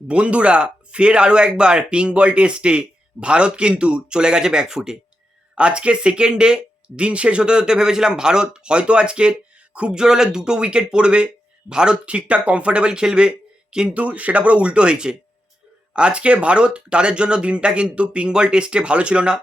বন্ধুরা, ফের আরও একবার পিঙ্ক বল টেস্টে ভারত কিন্তু চলে গেছে ব্যাকফুটে আজকে সেকেন্ড ডে দিন শেষ হতে হতে ভেবেছিলাম ভারত হয়তো আজকের খুব জোর হলে দুটো উইকেট পড়বে, ভারত ঠিকঠাক কমফোর্টেবল খেলবে, কিন্তু সেটা পুরো উল্টো হয়েছে। আজকে ভারত তাদের জন্য দিনটা কিন্তু পিঙ্ক বল টেস্টে ভালো ছিল না,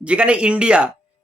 যেখানে ইন্ডিয়া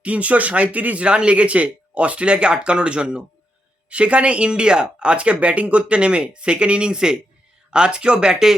তিনশো সাঁত্রিশ রান লেগেছে অস্ট্রেলিয়াকে আটকানোর জন্য। সেখানে ইন্ডিয়া আজকে ব্যাটিং করতে নেমে সেকেন্ড ইনিংসে আজকেও ব্যাটে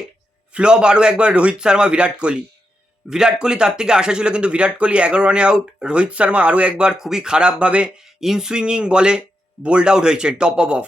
ফ্লপ আরও একবার রোহিত শর্মা, বিরাট কোহলি। বিরাট কোহলি তার থেকে আশা ছিল কিন্তু বিরাট কোহলি এগারো রানে আউট রোহিত শর্মা আরও একবার খুবই খারাপভাবে ইনসুইংিং বলে বোল্ড আউট হয়েছেন টপ অফ অফ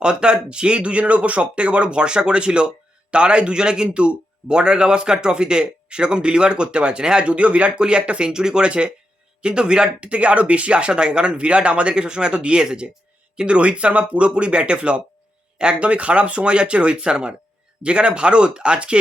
অর্থাৎ যেই দুজনের ওপর সব থেকে বড় ভরসা করেছিল, তারাই দুজনে কিন্তু বর্ডার গাভাস্কার ট্রফিতে সেরকম ডেলিভার করতে পারছে না। হ্যাঁ যদিও বিরাট কোহলি একটা সেঞ্চুরি করেছে, কিন্তু বিরাট থেকে আরও বেশি আশা থাকে, কারণ বিরাট আমাদেরকে সবসময় এত দিয়ে এসেছে। কিন্তু রোহিত শর্মা পুরোপুরি ব্যাটে ফ্লপ একদমই খারাপ সময় যাচ্ছে রোহিত শর্মার। যেখানে ভারত আজকে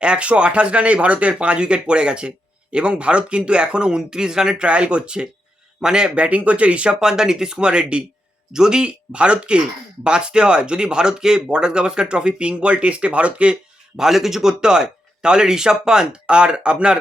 একশো আঠাশ রানেই ভারতের পাঁচ উইকেট পড়ে গেছে এবং ভারত কিন্তু এখনও উনত্রিশ রানের ট্রায়াল করছে। মানে ব্যাটিং করছে ঋষভ পান্ত আর নীতিশ কুমার রেড্ডি। যদি ভারতকে বাঁচতে হয়, যদি ভারতকে border Gavaskar trophy pink ball টেস্টে ভারতকে ভালো কিছু করতে হয়, তাহলে ঋষভ পান্ত আর আপনার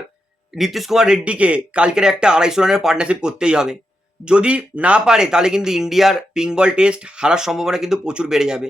নীতিশ কুমার রেড্ডিকে কালকের একটা আড়াইশো রানের পার্টনারশিপ করতেই হবে। যদি না পারে, তাহলে কিন্তু ইন্ডিয়ার পিঙ্ক বল টেস্ট হারার সম্ভাবনা কিন্তু প্রচুর বেড়ে যাবে।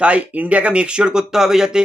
তাই ইন্ডিয়াকে মেক শিওর করতে হবে যাতে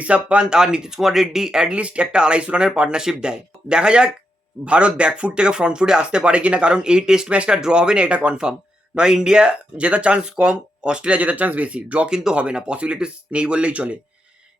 ঋষভ পান্ত আর নীতিশ কুমার রেড্ডি অ্যাটলিস্ট একটা আড়াইশো রানের পার্টনারশিপ দেয়। দেখা যাক ভারত ব্যাকফুট থেকে ফ্রন্ট ফুটে আসতে পারে কিনা, কারণ এই টেস্ট ম্যাচটা ড্র হবে না, এটা কনফার্ম নয় ইন্ডিয়া জেতার চান্স কম অস্ট্রেলিয়া জেতার চান্স বেশি। ড্র কিন্তু হবে না পসিবিলিটিস নেই বললেই চলে।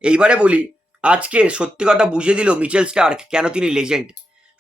এইবারে বলি, আজকে সত্যি কথা বুঝিয়ে দিল মিচেল স্টার্ক, কেন তিনি লেজেন্ড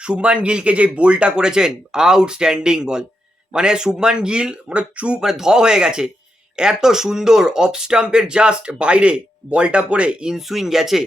শুভমান গিলকে যে বোলটা করেছেন আউটস্ট্যান্ডিং বল মানে শুভমান গিল মানে চুপ মানে ধ হয়ে গেছে। এত সুন্দর অফ স্টাম্পের জাস্ট বাইরে বলটা পড়ে ইনসুইং গেছে।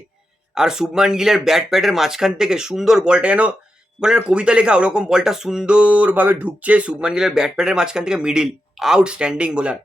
আর শুভমান গিলের ব্যাট প্যাটের মাঝখান থেকে সুন্দর বলটা যেন মানে কবিতা লেখা ওরকম বলটা সুন্দরভাবে ঢুকছে শুভমান গিলের ব্যাট প্যাটের মাঝখান থেকে মিডিল আউটস্ট্যান্ডিং বোলার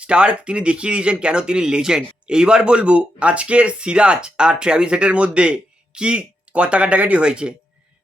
স্টার্ক তিনি দেখিয়ে দিয়েছেন কেন তিনি লেজেন্ড এইবার বলব আজকের সিরাজ আর ট্র্যাভিস হেডের মধ্যে কি কথা কাটাকাটি হয়েছে।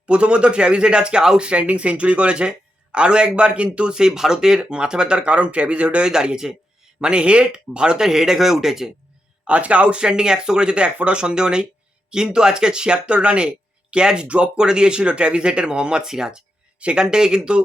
প্রথমত ট্র্যাভিস হেড আজকে আউটস্ট্যান্ডিং সেঞ্চুরি করেছে। আরও একবার কিন্তু সেই ভারতের মাথা ব্যথার কারণ ট্র্যাভিস হেড হয়ে দাঁড়িয়েছে। মানে হেড ভারতের হেডেক হয়ে উঠেছে। আজকে আউটস্ট্যান্ডিং একশো করে যেতে এক ফোটাও সন্দেহ নেই। কিন্তু আজকে ছিয়াত্তর রানে ক্যাচ ড্রপ করে দিয়েছিল ট্র্যাভিস হেটের মোহাম্মদ সিরাজ। সেখান থেকে কিন্তু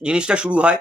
জিনিসটা শুরু হয়।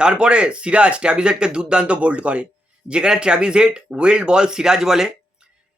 তারপরে সিরাজ ট্র্যাভিস হেডকে দুর্দান্ত বোল্ড করে। যেখানে ট্র্যাভিস হেড ওয়েল্ড বল সিরাজ বলে।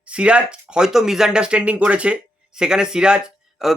সিরাজ হয়তো মিসআন্ডারস্ট্যান্ডিং করেছে। সেখানে সিরাজ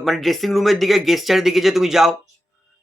মানে ড্রেসিং রুমের দিকে গেস্টারের দিকে যে তুমি যাও,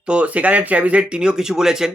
তো সেখানে ট্র্যাভিস হেড তিনিও কিছু বলেছেন।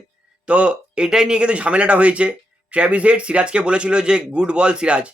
তো এটাই নিয়ে কিন্তু ঝামেলাটা হয়েছে। ট্র্যাভিস হেড সিরাজকে বলেছিল যে, গুড বল সিরাজ।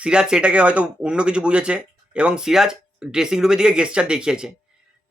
সিরাজ সেটাকে হয়তো অন্য কিছু বুঝেছে এবং সিরাজ ড্রেসিং রুমের দিকে গেস্টার দেখিয়েছে।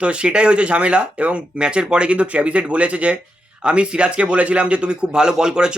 তো সেটাই হয়েছে ঝামেলা এবং ম্যাচের পরে কিন্তু ট্র্যাভিস হেড বলেছে যে, আমি সিরাজকে বলেছিলাম যে, তুমি খুব ভালো বল করেছ।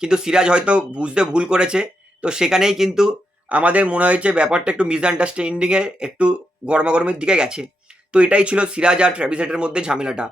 কিন্তু সিরাজ হয়তো বুঝতে ভুল করেছে। তো সেখানেই কিন্তু আমাদের মনে হয়েছে ব্যাপারটা একটু মিসআন্ডারস্ট্যান্ডিংয়ে একটু গরমাগরমের দিকে গেছে। তো এটাই ছিল সিরাজ আর ট্র্যাভিস হেডের মধ্যে ঝামেলাটা।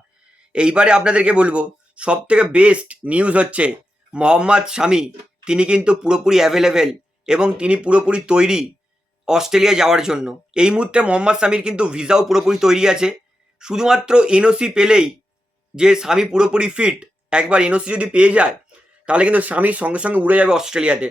এইবারে আপনাদেরকে বলব সব থেকে বেস্ট নিউজ হচ্ছে মোহাম্মদ শামি, তিনি কিন্তু পুরোপুরি অ্যাভেলেবেল এবং তিনি পুরোপুরি তৈরি অস্ট্রেলিয়া যাওয়ার জন্য। এই মুহূর্তে মোহাম্মদ শামির কিন্তু ভিসাও পুরোপুরি তৈরি আছে। শুধুমাত্র এনওসি পেলেই যে স্বামী পুরোপুরি ফিট একবার এনওসি যদি পেয়ে যায়, তাহলে কিন্তু স্বামী সঙ্গে সঙ্গে উড়ে যাবে অস্ট্রেলিয়াতে।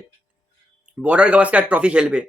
বর্ডার গাভাস্কার ট্রফি খেলবে।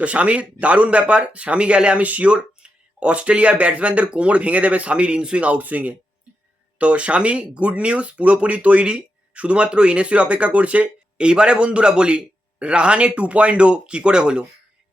তো স্বামীর দারুণ ব্যাপার স্বামী গেলে আমি শিওর অস্ট্রেলিয়ার ব্যাটসম্যানদের কোমর ভেঙে দেবে স্বামীর ইনসুইং আউটসুইংয়ে তো স্বামী গুড নিউজ পুরোপুরি তৈরি শুধুমাত্র এনএসির অপেক্ষা করছে। এইবারে বন্ধুরা বলি, রাহানে টু পয়েন্ট ও কী করে হলো?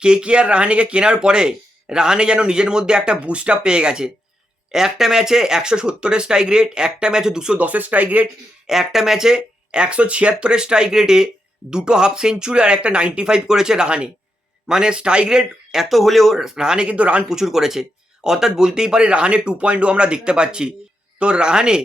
কে কে আর রাহানেকে কেনার পরে রাহানে যেন নিজের মধ্যে একটা বুস্ট আপ পেয়ে গেছে। একটা ম্যাচে একশো সত্তরের স্ট্রাইক রেট একটা ম্যাচে দুশো দশের স্ট্রাইক রেট একটা ম্যাচে একশো ছিয়াত্তরের স্ট্রাইক রেটে দুটো হাফ সেঞ্চুরি আর একটা নাইনটি ফাইভ করেছে রাহানে। মানে স্ট্রাইক রেট এত হলেও রাহানে কিন্তু রান প্রচুর করেছে। অর্থাৎ বলতেই পারে রাহানে টু পয়েন্ট আমরা দেখতে পাচ্ছি। তো রাহানে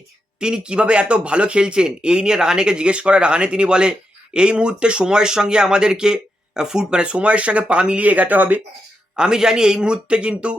তিনি কীভাবে এত ভালো খেলছেন? এই নিয়ে রাহানেকে জিজ্ঞেস করা। রাহানে তিনি বলে, এই মুহূর্তে সময়ের সঙ্গে আমাদেরকে ফুট মানে সময়ের সঙ্গে পা মিলিয়ে এগাতে হবে। আমি জানি এই মুহূর্তে কিন্তু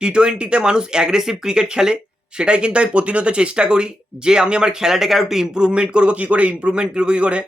টি টোয়েন্টিতে মানুষ অ্যাগ্রেসিভ ক্রিকেট খেলে। সেটাই কিন্তু আমি প্রতিনিয়ত চেষ্টা করি যে আমি আমার খেলাটাকে আর একটু ইম্প্রুভমেন্ট করব, কী করে ইম্প্রুভমেন্ট করব, কী করে।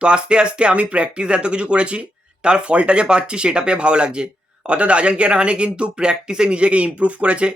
তো আস্তে আস্তে আমি প্র্যাকটিস এত কিছু করেছি, তার ফলটা যে পাচ্ছি সেটা পেয়ে ভালো লাগছে। অর্থাৎ আজাঙ্কিয়া রাহানে কিন্তু প্র্যাকটিসে নিজেকে ইমপ্রুভ করেছে।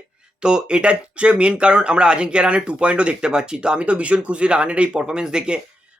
তো এটা হচ্ছে মেন কারণ আমরা আজাঙ্কিয়া রাহানের টু পয়েন্টও দেখতে পাচ্ছি। তো আমি তো ভীষণ খুশি রাহানের এই পারফরমেন্স দেখে।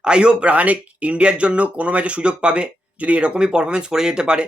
আই হোপ রাহানে ইন্ডিয়ার জন্য কোনো ম্যাচে সুযোগ পাবে, যদি এরকমই পারফরমেন্স করে যেতে পারে।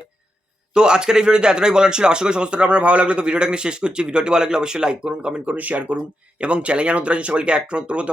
তো আজকের এই ভিডিওতে এতটাই বলার ছিল। আশা করি সমস্তটা আপনার ভালো লাগল। তো ভিডিওটা শেষ করছি। ভিডিওটি ভালো লাগলে অবশ্যই লাইক করুন কমেন্ট করুন শেয়ার করুন। এবং চ্যালেঞ্জ নতুন সকলকে এক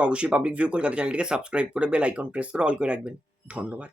অবশ্যই পাবলিক ভিউ কলকাতা চ্যানেলটিকে সাবস্ক্রাইব করে বেল আইকন প্রেস করে অল করে রাখবেন। ধন্যবাদ।